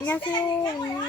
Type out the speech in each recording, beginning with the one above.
안녕하세요. 오늘은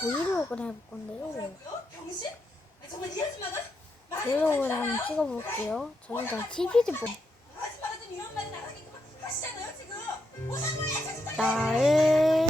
브이로그를 해볼 건데요. 브이로그를 한번 찍어볼게요. 저희가 TV를 보 나의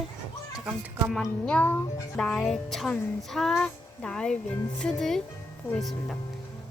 잠깐 잠깐만요. 나의 천사, 나의 왼수들 보겠습니다.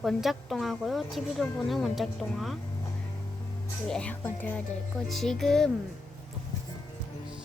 원작동하고요. TV로 보는 원작동화. 여기 에어컨 들어져 있고 지금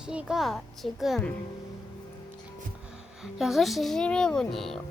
시가 지금 6시 11분이에요.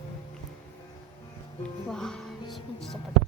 와, 시간 진짜 빠르다.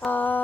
아.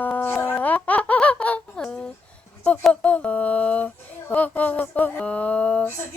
가서 위험 같은